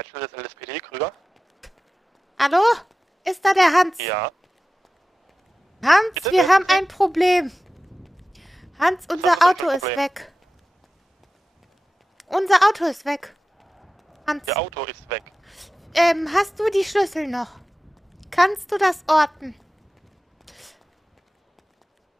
Leitstelle des LSPD, Krüger? Hallo? Ist da der Hans? Ja. Hans, Bitte, wir haben ein Problem. Hans, unser ist Auto ist weg. Unser Auto ist weg. Hans, Ihr Auto ist weg. ähm, hast du die Schlüssel noch? Kannst du das orten?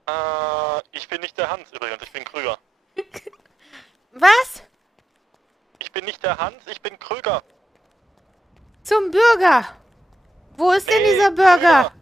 Äh, ich bin nicht der Hans übrigens, ich bin Krüger. Was? Ich bin nicht der Hans, ich bin Krüger. Zum Bürger. Wo ist denn dieser Bürger?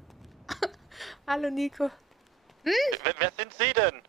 Hallo, Nico. Wer, wer sind Sie denn?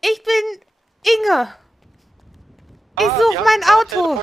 Ich bin Inge. Ich Ah, such Sie haben mein Auto.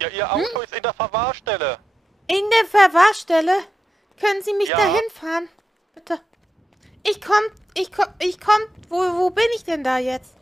Ja, Ihr Auto ist in der Verwahrstelle. In der Verwahrstelle? Können Sie mich Ja. dahin fahren? Bitte. Ich komm, ich komm, ich komm. Wo, wo bin ich denn da jetzt?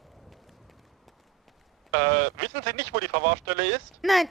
Äh, wissen Sie nicht, wo die Verwahrstelle ist? Nein,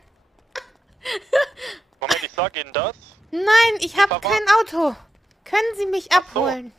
Moment, ich sag Ihnen das. nein, ich habe kein Auto. Können Sie mich Ach so. abholen?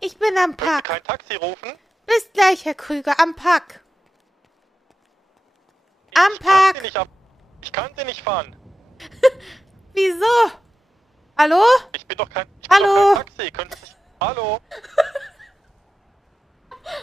Ich bin am Können Sie Park. kein Taxi rufen? Bis gleich, Herr Krüger, am Park. Am ich Park. Kann Sie nicht ab ich kann Sie nicht fahren. Wieso? Hallo? Ich bin doch kein, ich Hallo? doch kein Taxi. Können Sie. Hallo?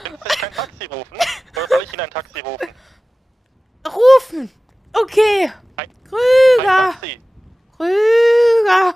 Können Sie kein Taxi rufen? Oder soll ich Ihnen ein Taxi rufen? Rufen. Okay. Ein, ein Krüger. Taxi. Krüger.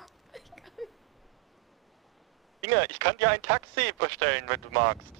Inge, ich kann dir ein Taxi bestellen, wenn du magst.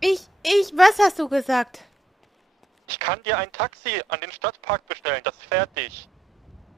Ich, ich, was hast du gesagt? Ich kann dir ein Taxi an den Stadtpark bestellen, das fährt dich.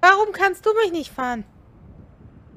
Warum kannst du mich nicht fahren?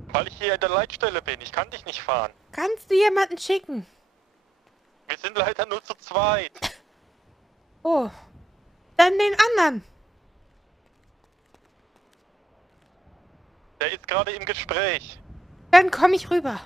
Weil ich hier in der Leitstelle bin. Ich kann dich nicht fahren. Kannst du jemanden schicken? Wir sind leider nur zu zweit. Oh. Dann den anderen. Der ist gerade im Gespräch. Dann komme ich rüber.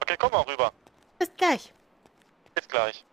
Okay, komm mal rüber. Bis gleich. Bis gleich.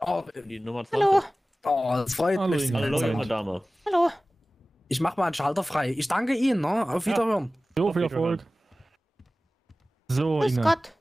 Oh, Die Nummer 20. Hallo. oh, das freut Hallo, mich. Hallo, junge Dame. Hallo. Ich mach mal einen Schalter frei. Ich danke Ihnen, ne? Auf Wiederhören. Jo, Auf viel. Erfolg. So, Grüß Inge. Gott.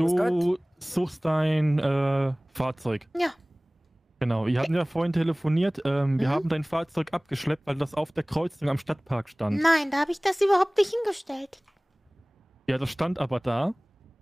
Du suchst dein äh, Fahrzeug. Ja. Genau, wir hatten ja vorhin telefoniert. Ähm, Wir Mhm. haben dein Fahrzeug abgeschleppt, weil das auf der Kreuzung am Stadtpark stand. Nein, da habe ich das überhaupt nicht hingestellt. Ja, das stand aber da.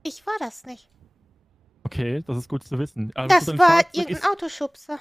Ich war das nicht. Okay, das ist gut zu wissen. Also Das war Fahrzeug irgendein ist, Autoschubser.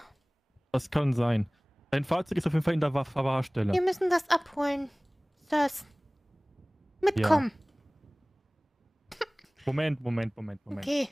Das kann sein. Dein Fahrzeug ist auf jeden Fall in der Verwahrstelle. Wir müssen das abholen. Das. Mitkommen. Moment, Moment, Moment, Moment. Okay.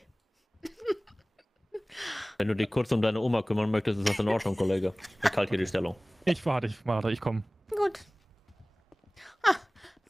Wenn du dich kurz um deine Oma kümmern möchtest, ist das in Ordnung, Kollege. Ich halte hier die Stellung. Ich warte, ich warte, ich komme. Gut. Ah,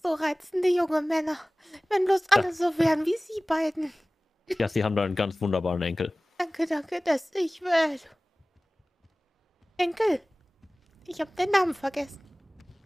so reizende junge Männer. Wenn bloß alle so wären wie Sie beiden. Ja, sie haben da einen ganz wunderbaren Enkel. Danke, danke, dass ich will. Enkel. Ich habe den Namen vergessen.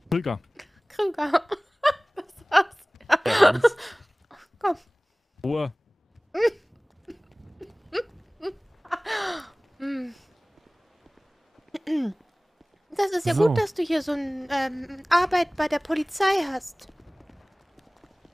Krüger. Krüger. das war's. Hans. Komm. Ruhe. Das ist ja So. gut, dass du hier so eine ähm, Arbeit bei der Polizei hast.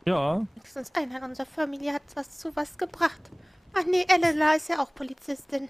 Ja, Wenigstens einer in unserer Familie hat was zu was gebracht. Ach nee, Elena ist ja auch Polizistin.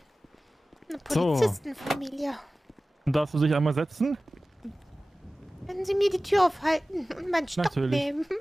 Eine So. Polizistenfamilie. und darfst du dich einmal setzen? Können Sie mir die Tür aufhalten und meinen Stock Natürlich. nehmen?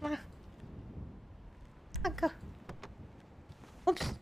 Danke. Ups.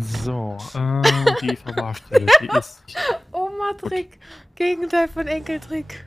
So, äh, die Verwahrstelle, die ist. Oma-Trick. Gegenteil von Enkeltrick.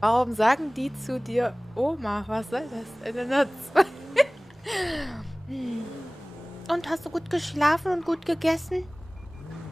Warum sagen die zu dir Oma? Was soll das denn? Das- Und hast du gut geschlafen und gut gegessen?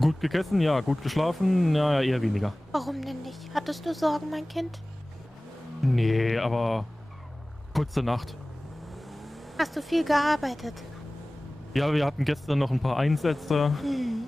Gut gegessen, ja. Gut geschlafen, ja, ja, eher weniger. Warum denn nicht? Hattest du Sorgen, mein Kind? Nee, aber kurze Nacht. Hast du viel gearbeitet? Ja, wir hatten gestern noch ein paar Einsätze Hm.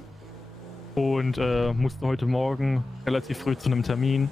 und äh, mussten heute Morgen relativ früh zu einem Termin.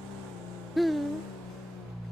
Hm.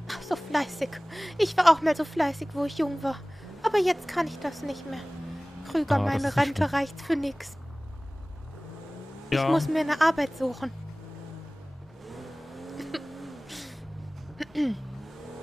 Ach, so fleißig. Ich war auch mal so fleißig, wo ich jung war. Aber jetzt kann ich das nicht mehr. Krüger, Ah, meine Rente schlimm. reicht für nichts. Ich Ja, muss mir eine Arbeit suchen.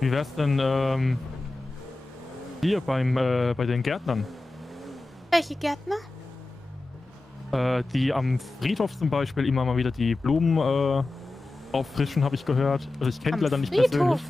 wie wär's denn ähm, hier beim äh, bei den Gärtnern? Welche Gärtner? Äh, die am Friedhof zum Beispiel immer mal wieder die Blumen äh, auffrischen, habe ich gehört. Also ich kenne leider nicht Friedhof? persönlich.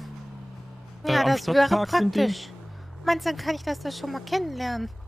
Äh, Ja, das wäre praktisch. Meinst du, dann kann ich das da schon mal kennenlernen?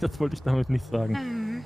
Das wollte ich damit nicht sagen. Hm.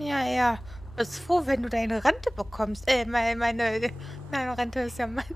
Ja, ja. Bist froh, wenn du deine Rente bekommst. Äh, meine, meine, nein, Rente ist ja meins.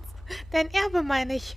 Dein Erbe meine ich.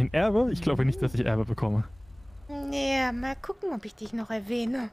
Ein Erbe? Ich glaube nicht, dass ich Erbe bekomme. Ja, mal gucken, ob ich dich noch erwähne.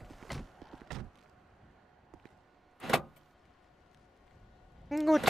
Gut.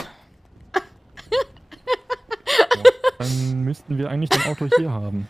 Dann müssten wir eigentlich dein Auto hier haben.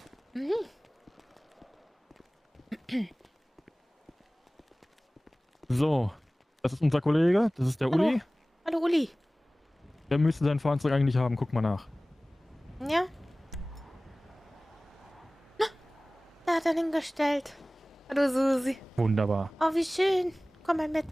So, das ist unser Kollege, das ist der Hallo. Uli. Hallo, Uli. Der müsste sein Fahrzeug eigentlich haben, guck mal nach. Ja? Hingestellt. Hallo, Susi. Wunderbar. Oh, wie schön. Komm mal mit.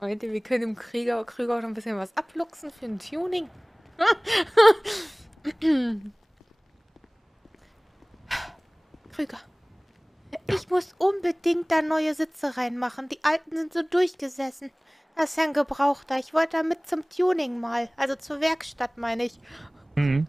Heute, wir können dem Krieger, Krüger auch noch ein bisschen was abluchsen für ein Tuning. Krüger. Ich muss unbedingt da neue Sitze reinmachen. Die alten sind so durchgesessen. Das ist ja ein Gebrauchter. Ich wollte damit zum Tuning mal. Also zur Werkstatt, meine ich. Mhm.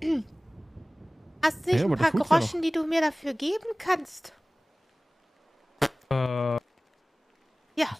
Hast du nicht Ja, ein paar tut's ja. Groschen, die du mir dafür geben kannst? Äh, Ja,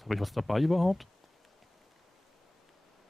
habe ich was dabei überhaupt?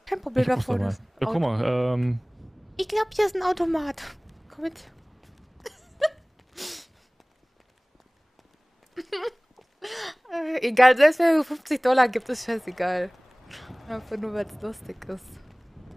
kein Problem Ich davon. dabei. ist Ja, guck mal, ähm, Ich glaube, hier ist ein Automat. Komm mit. Äh, Egal, selbst wenn du 50 Dollar gibt, ist scheißegal. Einfach nur, weil es lustig ist.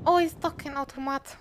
Oh, ist doch kein Automat.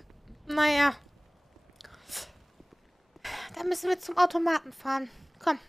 Naja. Dann müssen wir zum Automaten fahren. Komm.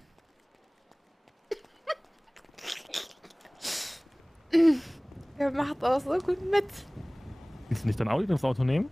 Er macht auch so gut mit. willst du nicht dein Audi das Auto nehmen?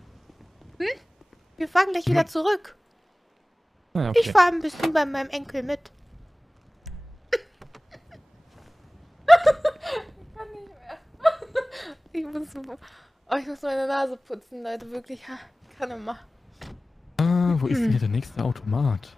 Wir fahren gleich wieder zurück. Ich okay. fahre ein bisschen bei meinem Enkel mit. ich kann nicht mehr. ich, muss, oh, ich muss meine Nase putzen, Leute. Wirklich. Ich kann immer. Wo ist denn hier der nächste Automat?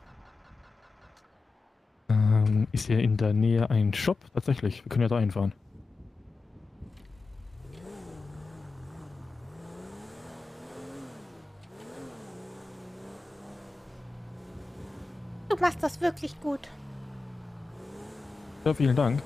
Ähm, ist hier in der Nähe ein Shop? Tatsächlich, wir können ja da einfahren. Du machst das wirklich gut. Ja, vielen Dank.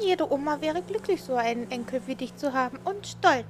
Jede Oma wäre glücklich, so einen Enkel wie dich zu haben und stolz.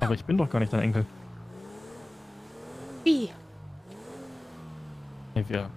Aber ich bin doch gar nicht dein Enkel. Wie? Nee, wir,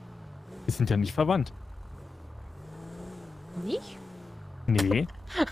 wir sind ja nicht verwandt. Nicht? Nee.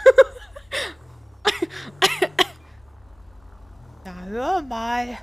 Na, hör mal.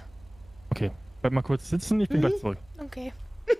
Okay, bleib mal kurz sitzen, ich bin Mhm. gleich zurück. Okay.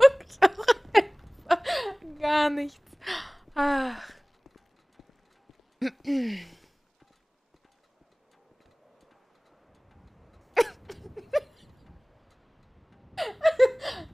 Juckt auch einfach Gar nichts. Ach.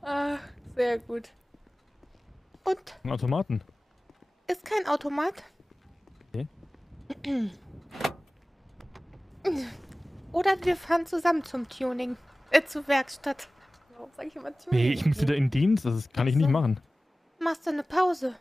Ach, sehr gut. Und Ein Automaten. ist kein Automat? Okay. Oder wir fahren zusammen zum Tuning. Äh, zur Werkstatt. Warum sag ich immer Tuning? Nee, ich muss wieder in Dienst, das kann ich Ach nicht machen. Machst du eine Pause?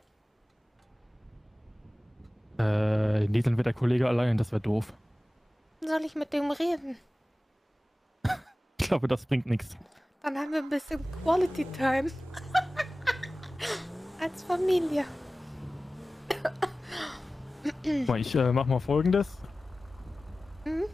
Äh, nee, dann wird der Kollege allein, das wäre doof. Soll ich mit dem reden? Ich glaube, das bringt nichts. Dann haben wir ein bisschen Quality Time. Als Familie. Guck mal, Ich äh, mach mal folgendes. Mhm.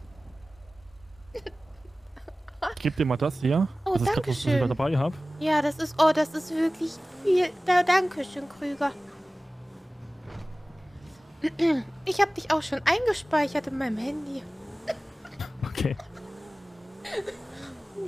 Ich gebe dir mal das hier. Oh, das ist grad, was ich dabei habe. Ja, das ist, oh, das ist wirklich viel. Da, Dankeschön, Krüger. Ich habe dich auch schon eingespeichert in meinem Handy. Okay.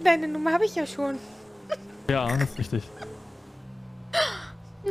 Deine Nummer habe ich ja schon. Ja, das ist richtig.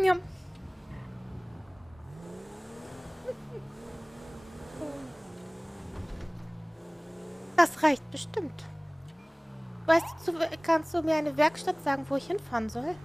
Ja. Das reicht bestimmt. Weißt du, kannst du mir eine Werkstatt sagen, wo ich hinfahren soll?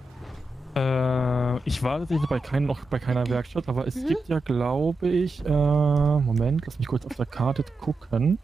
Äh, ich war tatsächlich bei kein, noch bei keiner Werkstatt, aber es Mhm. gibt ja, glaube ich, äh, Moment, lass mich kurz auf der Karte gucken.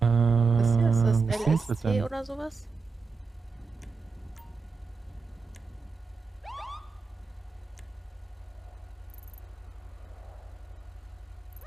Äh, sind sie denn? oder sowas?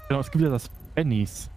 Genau, es gibt ja das Bennys.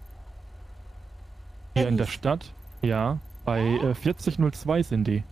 Hier in der Bennys. Stadt. Ja, bei äh, 4002 sind die.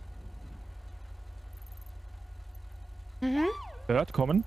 Mhm. Hört, kommen.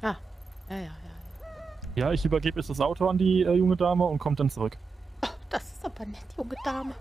Ja, ja, ja. Ja, ich übergebe jetzt das Auto an die äh, junge Dame und kommt dann zurück. Aber nett, junge Dame.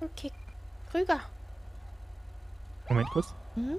Okay, Krüger. Moment kurz. Mhm.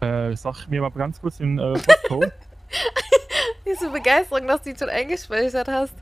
Äh, sag mir mal ganz kurz den äh, Postcode. Diese Begeisterung, dass du ihn schon eingespeichert hast.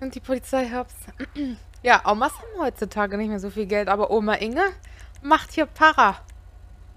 Und die Polizei hab's. ja, Omas haben heutzutage nicht mehr so viel Geld, aber Oma Inge macht hier Para.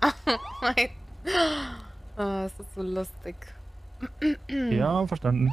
Oh, das ist so lustig. ja, verstanden.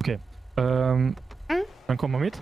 Okay. Ähm, Hm? dann kommen wir mit.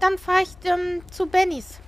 Dann fahre ich ähm, zu Bennys.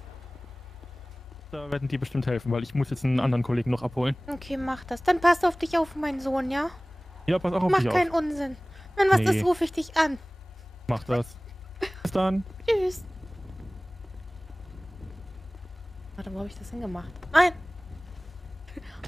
Da werden die bestimmt helfen, weil ich muss jetzt einen anderen Kollegen noch abholen. Okay, mach das. Dann pass auf dich auf, mein Sohn, ja? Ja, pass auch auf Mach dich auf. keinen Unsinn. Wenn was Nee. ist, rufe ich dich an. Mach das. Bis dann. Tschüss. Warte, wo habe ich das hingemacht? Nein.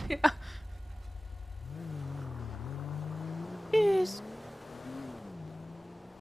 yeah. Yes.